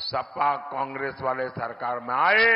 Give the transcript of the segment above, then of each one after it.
सपा कांग्रेस वाले सरकार में आए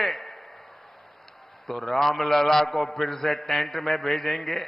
तो रामलला को फिर से टेंट में भेजेंगे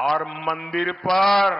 और मंदिर पर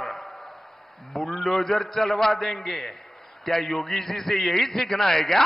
बुलडोजर चलवा देंगे। क्या योगी जी से यही सीखना है क्या?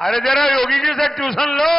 अरे जरा योगी जी से ट्यूशन लो,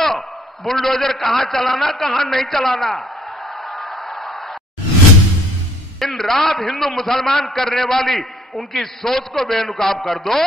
बुलडोजर कहाँ चलाना, कहाँ नहीं चलाना। दिन रात हिंदू मुसलमान करने वाली उनकी सोच को बेनुकाब कर दो।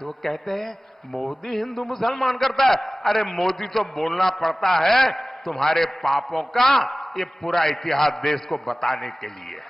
तो कहते हैं, मोदी हिंदू मुसलमान करता है। अरे मोदी तो बोलना पड़ता है तुम्हारे पापों का, ये पूरा इतिहास देश को बताने के लिए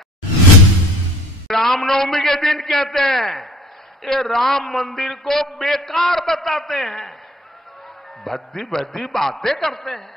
रामनवमी के दिन कहते हैं, ये राम मंदिर को बेकार बताते हैं। भद्दी भद्दी बातें करते हैं।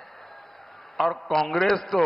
और कांग्रेस तो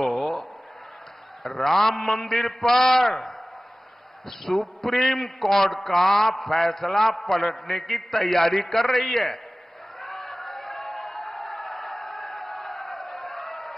राम मंदिर पर सुप्रीम कोर्ट का फैसला पलटने की तैयारी कर रही है।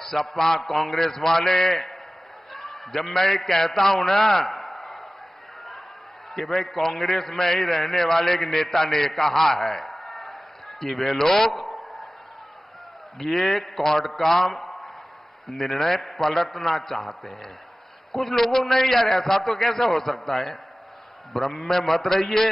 सपा कांग्रेस वाले, जब मैं ये कहता हूँ ना कि भाई कांग्रेस में ही रहने वाले एक नेता ने कहा है कि वे लोग ये कोर्ट का निर्णय पलटना चाहते हैं। कुछ लोगों ने यार, ऐसा तो कैसे हो सकता है? भ्रम में मत रहिए।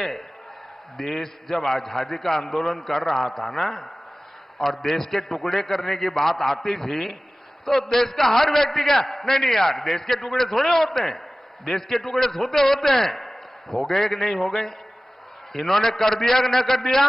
देश जब आज़ादी का आंदोलन कर रहा था ना, और देश के टुकड़े करने की बात आती थी तो देश का हर व्यक्ति क्या नहीं नहीं यार, देश के टुकड़े थोड़े होते हैं, देश के टुकड़े होते होते हैं। हो गए कि नहीं हो गए? इन्होंने कर दिया कि न कर दिया?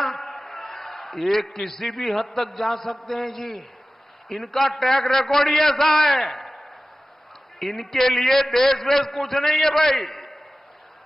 ये किसी भी हद तक जा सकते हैं जी। इनका ट्रैक रिकॉर्ड ही ऐसा है। इनके लिए देश वेश कुछ नहीं है भाई।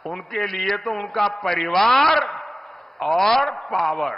उनके लिए तो उनका परिवार और पावर,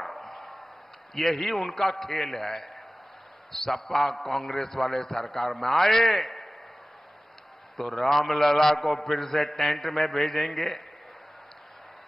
यही उनका खेल है। सपा कांग्रेस वाले सरकार में आए तो रामलला को फिर से टेंट में भेजेंगे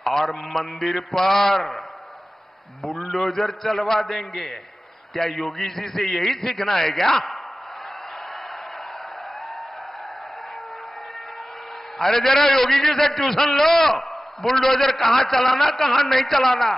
और मंदिर पर बुलडोजर चलवा देंगे। क्या योगी जी से यही सीखना है क्या? अरे जरा योगी जी से ट्यूशन लो बुलडोजर कहाँ चलाना कहाँ नहीं चलाना।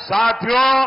साथियों,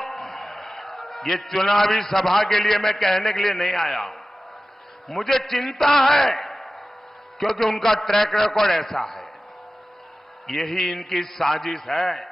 ये चुनावी सभा के लिए मैं कहने के लिए नहीं आया हूँ। मुझे चिंता है, क्योंकि उनका ट्रैक रिकॉर्ड ऐसा है। यही इनकी साजिश है।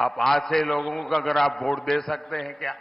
आप ऐसे लोगों को अगर आप वोट दे सकते हैं क्या?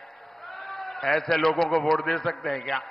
ऐसे लोगों को वोट दे सकते हैं क्या?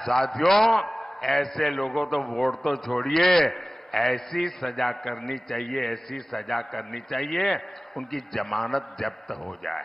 साथियों, ऐसे लोगों तो वोट तो छोड़िए। ऐसी सजा करनी चाहिए, ऐसी सजा करनी चाहिए, उनकी जमानत जब्त हो जाए।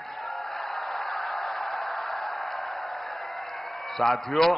साथियों,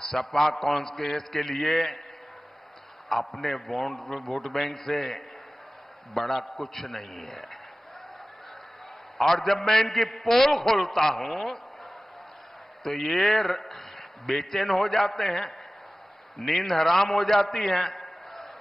सपा कांग्रेस के लिए अपने वोट बैंक से बड़ा कुछ नहीं है। और जब मैं इनकी पोल खोलता हूँ तो ये बेचैन हो जाते हैं, नींद हराम हो जाती है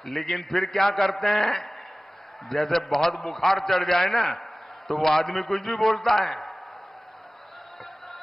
लेकिन फिर क्या करते हैं? जैसे बहुत बुखार चढ़ जाए ना तो वो आदमी कुछ भी बोलता है।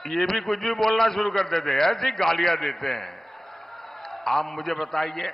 ये भी कुछ भी बोलना शुरू कर देते हैं, ऐसी गालियाँ देते हैं। आप मुझे बताइए,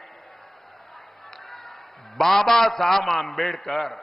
बाबा साहब आंबेडकर,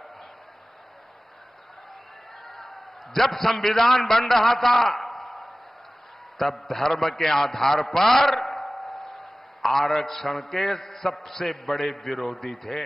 जब संविधान बन रहा था, तब धर्म के आधार पर आरक्षण के सबसे बड़े विरोधी थे।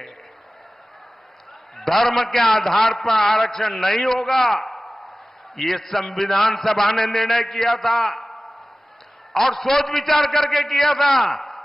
धर्म के आधार पर आरक्षण नहीं होगा, ये संविधान सभा ने निर्णय किया था और सोच विचार करके किया था।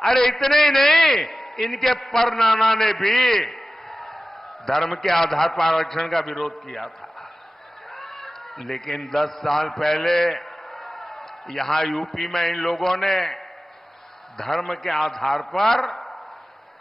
अरे इतने ही नहीं, इनके परनाना ने भी धर्म के आधार पर आरक्षण का विरोध किया था। लेकिन 10 साल पहले यहाँ यूपी में इन लोगों ने धर्म के आधार पर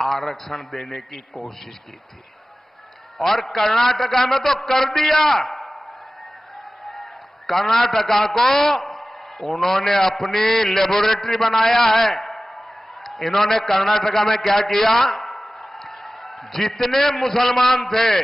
आरक्षण देने की कोशिश की थी। और कर्नाटका में तो कर दिया। कर्नाटका को उन्होंने अपनी लेबोरेटरी बनाया है। इन्होंने कर्नाटका में क्या किया? जितने मुसलमान थे,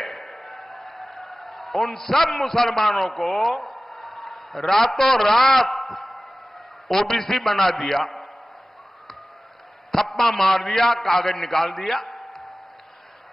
उन सब मुसलमानों को रातों रात ओबीसी बना दिया। थप्पा मार दिया, कागज़ निकाल दिया।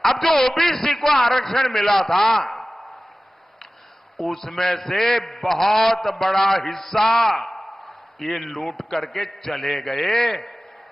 अब जो ओबीसी को आरक्षण मिला था, उसमें से बहुत बड़ा हिस्सा ये लूट करके चले गए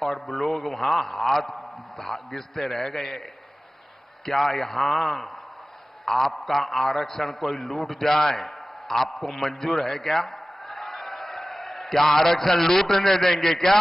और लोग वहाँ हाथ घिसते रह गए। क्या यहाँ आपका आरक्षण कोई लूट जाए? आपको मंजूर है क्या? क्या आरक्षण लूटने देंगे क्या?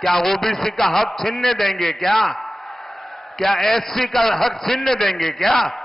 क्या ओबीसी का हक छीनने देंगे क्या? क्या एससी का हक छीनने देंगे क्या?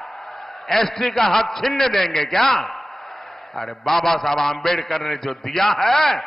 एसटी का हक छीनने देंगे क्या? अरे बाबा साहब आंबेडकर ने जो दिया है,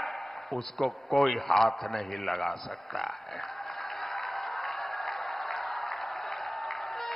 उसको कोई हाथ नहीं लगा सकता है।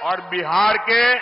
और बिहार के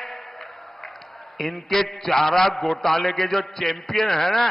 इनके चारा घोटाले के जो चैंपियन है ना,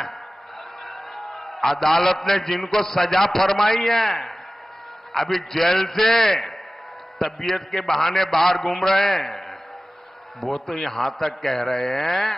अदालत ने जिनको सजा फरमाई है। अभी जेल से तबीयत के बहाने बाहर घूम रहे हैं। वो तो यहाँ तक कह रहे हैं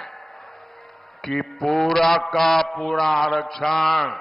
कि पूरा का पूरा आरक्षण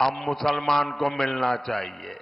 अब मुसलमान को मिलना चाहिए।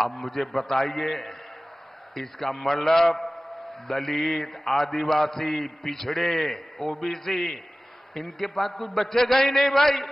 अब मुझे बताइए, इसका मतलब दलित, आदिवासी, पिछड़े, ओबीसी, इनके पास कुछ बचेगा ही नहीं भाई।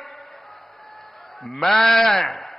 मैं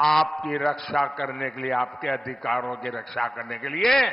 आपकी रक्षा करने के लिए, आपके अधिकारों की रक्षा करने के लिए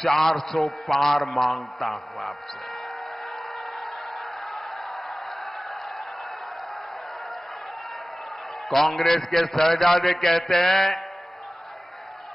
400 पार माँगता हूँ आपसे। कांग्रेस के शहजादे कहते हैं,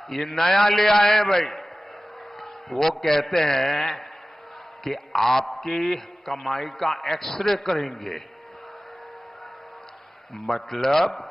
ये नया ले आए भाई। वो कहते हैं कि आपकी कमाई का एक्सरे करेंगे। मतलब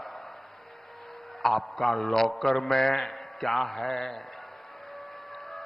आपका लॉकर में क्या है?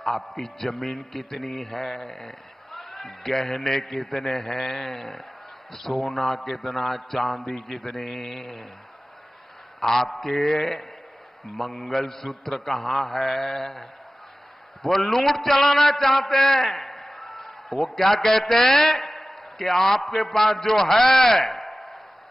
आपकी ज़मीन कितनी है? गहने कितने हैं? सोना कितना? चांदी कितनी? आपके मंगलसूत्र कहाँ है? वो लूट चलाना चाहते हैं। वो क्या कहते हैं कि आपके पास जो है,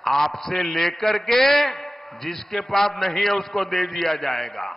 आपसे लेकर के जिसके पास नहीं है उसको दे दिया जाएगा।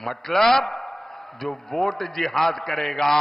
मतलब जो वोट जिहाद करेगा,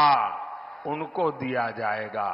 उनको दिया जाएगा।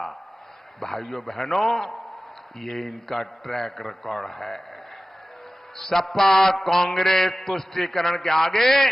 भाइयों बहनों, ये इनका ट्रैक रिकॉर्ड है। सपा कांग्रेस तुष्टिकरण के आगे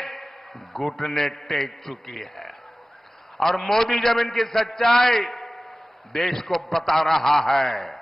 घुटने टेक चुकी है। और मोदी जब इनकी सच्चाई देश को बता रहा है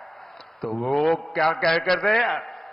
तो वो क्या कह करते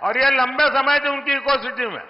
और ये लंबे समय से उनकी इकोसिटी में।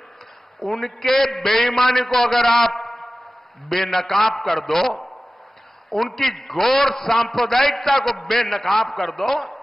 उनके बेईमानी को अगर आप बेनकाब कर दो, उनकी घोर सांप्रदायिकता को बेनकाब कर दो,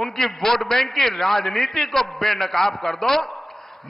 उनकी वोट बैंक की राजनीति को बेनकाब कर दो,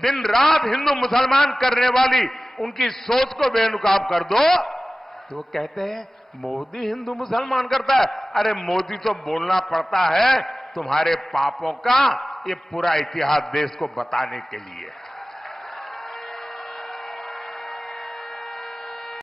दिन रात हिंदू मुसलमान करने वाली उनकी सोच को बेनुकाब कर दो तो कहते हैं, मोदी हिंदू मुसलमान करता है। अरे, मोदी तो बोलना पड़ता है, तुम्हारे पापों का ये पूरा इतिहास देश को बताने के लिए। है